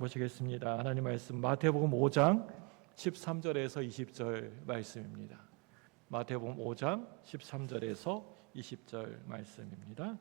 보시겠습니다. 하나님 말씀 마태복음 5장 13절에서 20절 말씀입니다. 마태복음 5장 13절에서 20절 말씀입니다.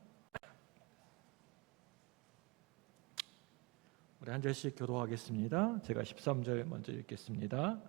우리 한 절씩 교도하겠습니다. 제가 13절 먼저 읽겠습니다.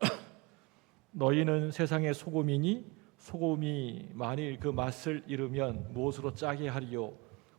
너희는 세상의 소금이니 소금이 만일 그 맛을 잃으면 무엇으로 짜게 하리요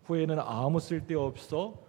후에는 아무 쓸데 없어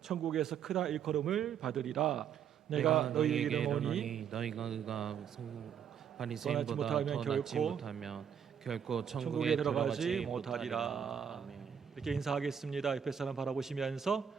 천국에서 크다 일컬음을 받으리라 내가 너희에게 이르노니 너희가 그가 바리새인보다 더 낫지 못하면 결코 천국에 천국에 들어가지 못하리라. 못하리라. 아멘. 이렇게 인사하겠습니다. 옆에 사람 바라보시면서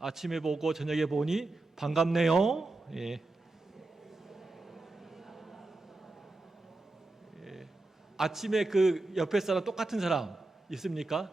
아침에 보고 저녁에 보니 반갑네요. 예. 예. 아침에 그 옆에 사람 똑같은 사람 있습니까?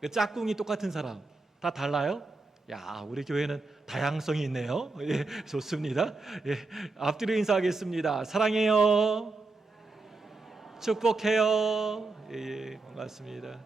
그 짝꿍이 똑같은 사람 다 달라요? 야, 우리 교회는 다양성이 있네요. 예, 좋습니다. 예, 앞뒤로 인사하겠습니다. 사랑해요. 축복해요. 예, 예, 반갑습니다.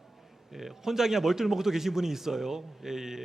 예, 혼자 그냥 멀뚱 먹고 계신 분이 있어요. 예, 예.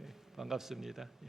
예, 반갑습니다. 예.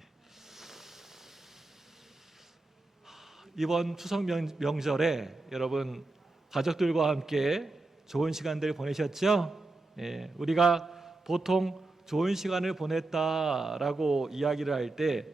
이번 추석 명, 명절에 여러분 가족들과 함께 좋은 시간들 보내셨죠? 예, 우리가 보통 좋은 시간을 보냈다라고 이야기를 할 때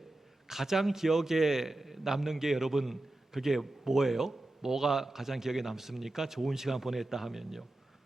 가장 기억에 남는 게 여러분 그게 뭐예요? 뭐가 가장 기억에 남습니까? 좋은 시간 보냈다 하면요.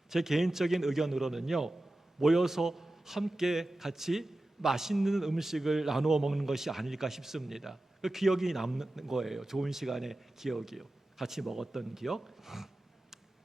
제 개인적인 의견으로는요. 모여서 함께 같이 맛있는 음식을 나누어 먹는 것이 아닐까 싶습니다. 그 기억이 남는 거예요. 좋은 시간의 기억이요. 같이 먹었던 기억.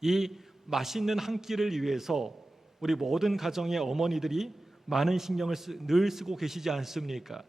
이 맛있는 한 끼를 위해서 우리 모든 가정의 어머니들이 많은 신경을 쓰, 늘 쓰고 계시지 않습니까?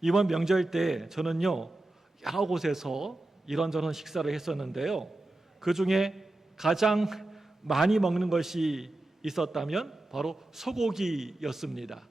이번 명절 때 저는요 여러 곳에서 이런저런 식사를 했었는데요. 그 중에 가장 많이 먹는 것이 있었다면 바로 소고기였습니다.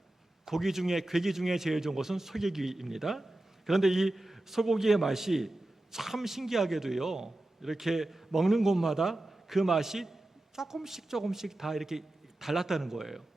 고기 중에 괴기 중에 제일 좋은 것은 소고기입니다. 그런데 이 소고기의 맛이 참 신기하게도요. 이렇게 먹는 곳마다 그 맛이 조금씩 조금씩 다 이렇게 달랐다는 거예요.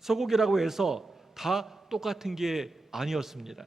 소고기라고 해서 다 똑같은 게 아니었습니다.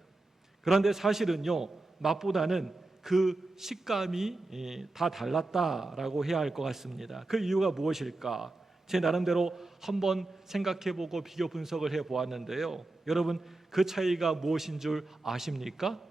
그런데 사실은요, 맛보다는 그 식감이 예, 다 달랐다라고 해야 할 것 같습니다. 그 이유가 무엇일까? 제 나름대로 한번 생각해 보고 비교 분석을 해 보았는데요. 여러분, 그 차이가 무엇인 줄 아십니까?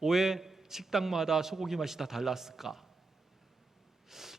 왜 식당마다 소고기 맛이 다 달랐을까?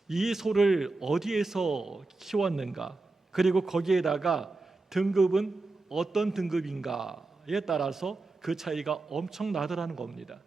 이 소를 어디에서 키웠는가? 그리고 거기에다가 등급은 어떤 등급인가에 따라서 그 차이가 엄청 나더라는 겁니다.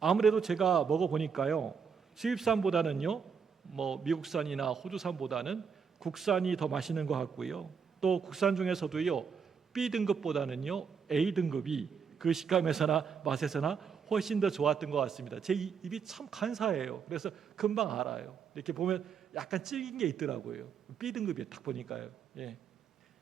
아무래도 제가 먹어 보니까요. 수입산보다는요. 뭐 미국산이나 호주산보다는 국산이 더 맛있는 것 같고요. 또 국산 중에서도요. B 등급보다는요. A 등급이 그 식감에서나 맛에서나 훨씬 더 좋았던 것 같습니다. 제 이- 입이 참 간사해요. 그래서 금방 알아요. 이렇게 보면 약간 질긴 게 있더라고요. B 등급이 딱 보니까요. 예.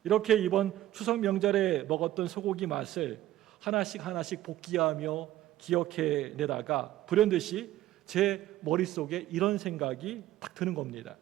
이렇게 이번 추석 명절에 먹었던 소고기 맛을 하나씩 하나씩 복기하며 기억해 내다가 불현듯이 제 머릿속에 이런 생각이 딱 드는 겁니다.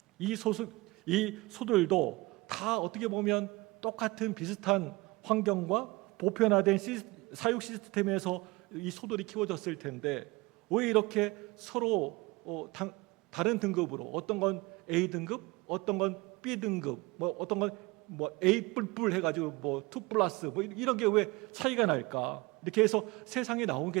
이 소수 이 소들도 다 어떻게 보면 똑같은 비슷한 환경과 보편화된 시, 사육 시스템에서 이 소들이 키워졌을 텐데 왜 이렇게 서로 어, 당, 다른 등급으로 어떤 건 A 등급, 어떤 건 B 등급, 뭐 어떤 건 뭐 A 뿔뿔 해가지고 뭐2 플러스 뭐 이런 게 왜 차이가 날까? 이렇게 해서 세상에 나오게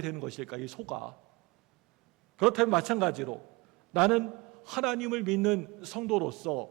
되는 것일까? 이 소가 그렇다면 마찬가지로 나는 하나님을 믿는 성도로서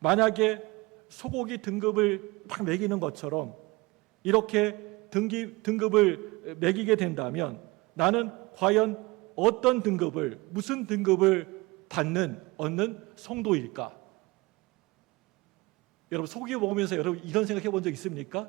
만약에 소고기 등급을 막 매기는 것처럼 이렇게 등기, 등급을 매기게 된다면 나는 과연 어떤 등급을 무슨 등급을 받는 얻는 성도일까? 여러분 소고기 먹으면서 여러분 이런 생각해 본 적 있습니까?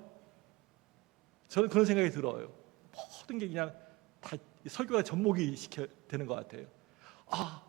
저는 그런 생각이 들어요. 모든 게 그냥 다 설교가 접목이 시켜 되는 것 같아요. 아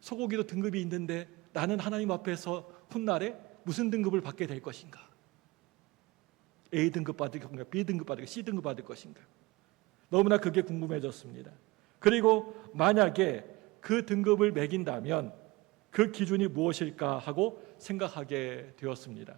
소고기도 등급이 있는데 나는 하나님 앞에서 훗날에 무슨 등급을 받게 될 것인가? A 등급 받을 건가? B 등급 받을 건가? C 등급 받을 것인가? 너무나 그게 궁금해졌습니다. 그리고 만약에 그 등급을 매긴다면 그 기준이 무엇일까 하고 생각하게 되었습니다.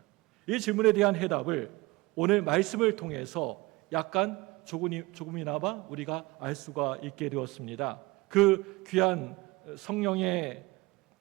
이 질문에 대한 해답을 오늘 말씀을 통해서 약간 조금이, 조금이나마 우리가 알 수가 있게 되었습니다. 그 귀한 성령의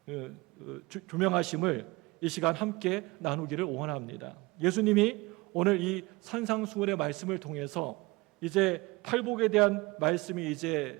어, 어, 조- 조명하심을 이 시간 함께 나누기를 원합니다. 예수님이 오늘 이 산상수훈의 말씀을 통해서 이제 팔복에 대한 말씀이 이제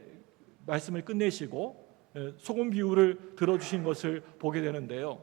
말씀을 끝내시고 예, 소금 비유를 들어주신 것을 보게 되는데요.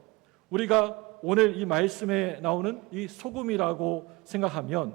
우리가 오늘 이 말씀에 나오는 이 소금이라고 생각하면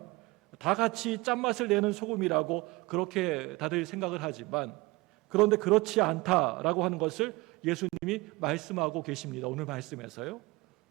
다 같이 짠맛을 내는 소금이라고 그렇게 다들 생각을 하지만 그런데 그렇지 않다라고 하는 것을 예수님이 말씀하고 계십니다. 오늘 말씀에서요.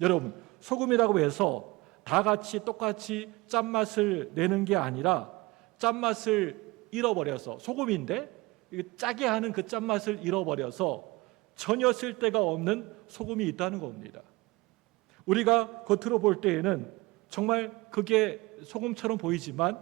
여러분, 소금이라고 해서 다 같이 똑같이 짠맛을 내는 게 아니라 짠맛을 잃어버려서 소금인데 짜게 하는 그 짠맛을 잃어버려서 전혀 쓸데가 없는 소금이 있다는 겁니다. 우리가 겉으로 볼 때에는 정말 그게 소금처럼 보이지만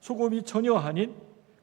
소금이 전혀 아닌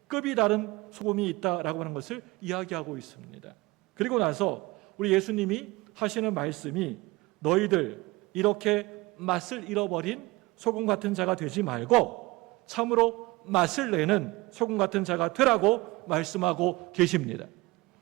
급이 다른 소금이 있다라고 하는 것을 이야기하고 있습니다. 그리고 나서 우리 예수님이 하시는 말씀이 너희들 이렇게 맛을 잃어버린 소금 같은 자가 되지 말고 참으로 맛을 내는 소금 같은 자가 되라고 말씀하고 계십니다.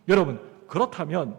여러분, 그렇다면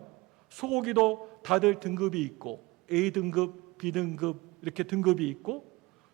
소고기도 다들 등급이 있고 A 등급, B 등급 이렇게 등급이 있고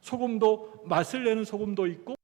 소금도 맛을 내는 소금도 있고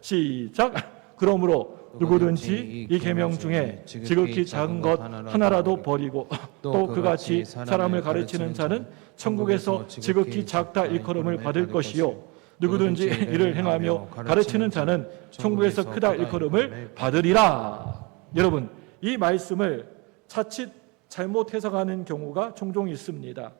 시작. 그러므로 누구든지 이 계명 중에 지극히 작은 것 하나라도 버리고 또 그같이 사람을 가르치는 자는 천국에서 지극히 작다 일컬음을 받을 것이요 누구든지 이를 행하며 가르치는 자는 천국에서 크다 일컬음을 받으리라. 여러분 이 말씀을 자칫 잘못 해석하는 경우가 종종 있습니다.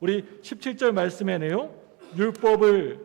우리 17절 말씀의 내용 율법을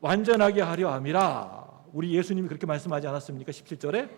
완전하게 하려 함이라. 우리 예수님이 그렇게 말씀하지 않았습니까? 17절에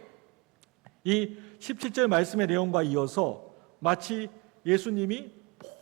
이 17절 말씀의 내용과 이어서 마치 예수님이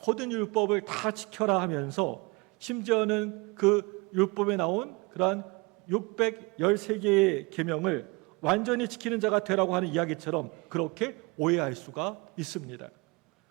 모든 율법을 다 지켜라 하면서 심지어는 그 율법에 나온 그러한 613개의 계명을 완전히 지키는 자가 되라고 하는 이야기처럼 그렇게 오해할 수가 있습니다.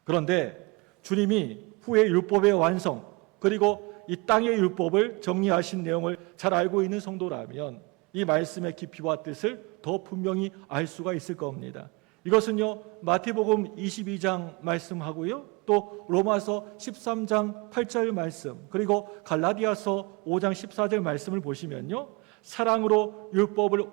그런데 주님이 후에 율법의 완성 그리고 이 땅의 율법을 정리하신 내용을 잘 알고 있는 성도라면 이 말씀의 깊이와 뜻을 더 분명히 알 수가 있을 겁니다. 이것은요 마태복음 22장 말씀하고요 또 로마서 13장 8절 말씀 그리고 갈라디아서 5장 14절 말씀을 보시면요 사랑으로 율법을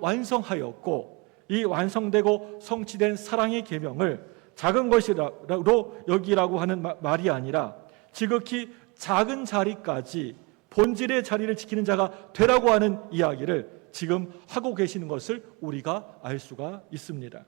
완성하였고 이 완성되고 성취된 사랑의 계명을 작은 것이라로 여기라고 하는 마- 말이 아니라 지극히 작은 자리까지 본질의 자리를 지키는 자가 되라고 하는 이야기를 지금 하고 계시는 것을 우리가 알 수가 있습니다.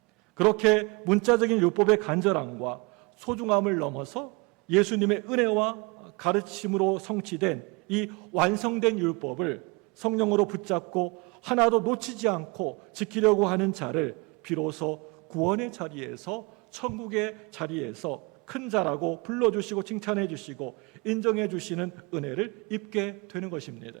그렇게 문자적인 율법의 간절함과 소중함을 넘어서 예수님의 은혜와 가르침으로 성취된 이 완성된 율법을 성령으로 붙잡고 하나도 놓치지 않고 지키려고 하는 자를 비로소 구원의 자리에서 천국의 자리에서 큰 자라고 불러주시고 칭찬해 주시고 인정해 주시는 은혜를 입게 되는 것입니다.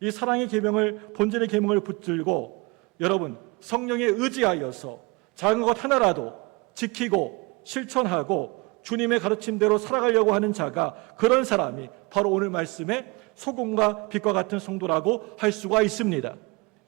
이 사랑의 계명을 본질의 계명을 붙들고 여러분 성령에 의지하여서 작은 것 하나라도 지키고 실천하고 주님의 가르침대로 살아가려고 하는 자가 그런 사람이 바로 오늘 말씀에 소금과 빛과 같은 성도라고 할 수가 있습니다.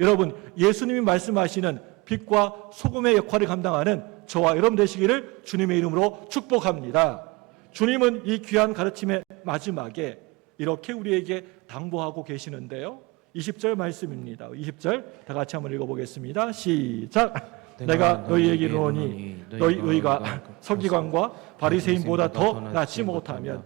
여러분 예수님이 말씀하시는 빛과 소금의 역할을 감당하는 저와 여러분 되시기를 주님의 이름으로 축복합니다. 주님은 이 귀한 가르침의 마지막에 이렇게 우리에게 당부하고 계시는데요. 20절 말씀입니다. 20절 다 같이 한번 읽어보겠습니다. 시작. 내가 너희에게 이르노니 너희 의가 서기관과 바리새인보다 더 낫지 못하면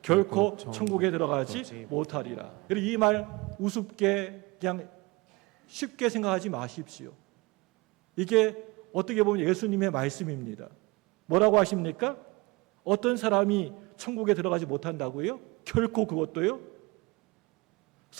결코 천국에 들어가지 못하리라. 이 말 우습게 그냥 쉽게 생각하지 마십시오. 이게 어떻게 보면 예수님의 말씀입니다. 뭐라고 하십니까? 어떤 사람이 천국에 들어가지 못한다고요? 결코 그것도요.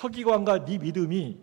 서기관과 네 믿음이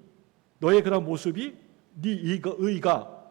너의 그런 모습이 네 의가,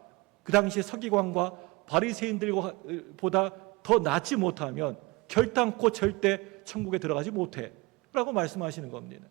그 당시에 서기관과 바리새인들보다 더 낫지 못하면 결단코 절대 천국에 들어가지 못해 라고 말씀하시는 겁니다.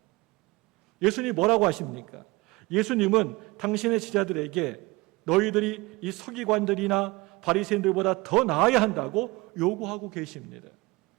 예수님 뭐라고 하십니까? 예수님은 당신의 지자들에게 너희들이 이 서기관들이나 바리새인들보다 더 나아야 한다고 요구하고 계십니다.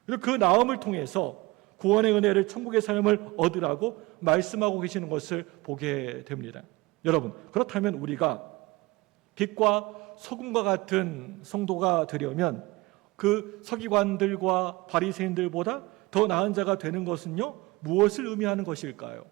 그리고 그 나음을 통해서 구원의 은혜를 천국의 삶을 얻으라고 말씀하고 계시는 것을 보게 됩니다. 여러분, 그렇다면 우리가 빛과 소금과 같은 성도가 되려면 그 서기관들과 바리새인들보다 더 나은 자가 되는 것은요 무엇을 의미하는 것일까요?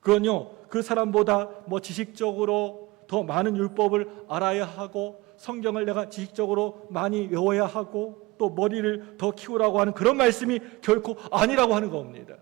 그건요 그 사람보다 뭐 지식적으로 더 많은 율법을 알아야 하고 성경을 내가 지식적으로 많이 외워야 하고 또 머리를 더 키우라고 하는 그런 말씀이 결코 아니라고 하는 겁니다.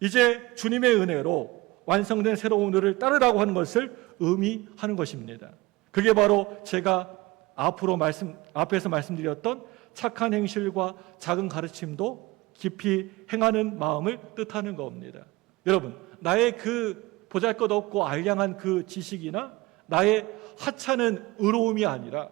이제 주님의 은혜로 완성된 새로운 은혜를 따르라고 하는 것을 의미하는 것입니다. 그게 바로 제가 앞으로 말씀 앞에서 말씀드렸던 착한 행실과 작은 가르침도 깊이 행하는 마음을 뜻하는 겁니다. 여러분, 나의 그 보잘것없고 알량한 그 지식이나 나의 하찮은 의로움이 아니라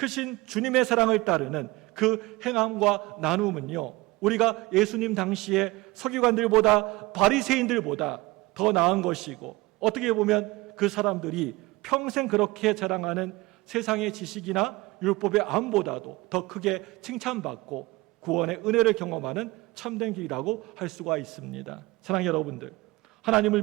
크신 주님의 사랑을 따르는 그 행함과 나눔은요. 우리가 예수님 당시에 서기관들보다 바리새인들보다 더 나은 것이고 어떻게 보면 그 사람들이 평생 그렇게 자랑하는 세상의 지식이나 율법의 암보다도 더 크게 칭찬받고 구원의 은혜를 경험하는 참된 길이라고 할 수가 있습니다. 사랑 여러분들, 하나님을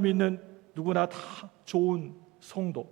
믿는 누구나 다 좋은 성도,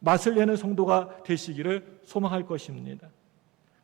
맛을 내는 성도가 되시기를 소망할 것입니다.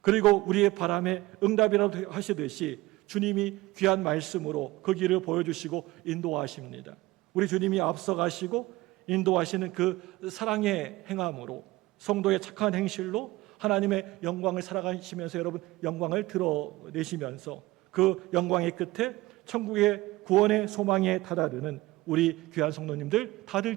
그리고 우리의 바람에 응답이라도 하시듯이 주님이 귀한 말씀으로 그 길을 보여주시고 인도하십니다. 우리 주님이 앞서가시고 인도하시는 그 사랑의 행함으로 성도의 착한 행실로 하나님의 영광을 살아가시면서 여러분 영광을 드러내시면서 그 영광의 끝에 천국의 구원의 소망에 다다르는 우리 귀한 성도님들 다들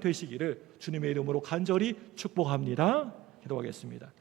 되시기를 주님의 이름으로 간절히 축복합니다. 기도하겠습니다.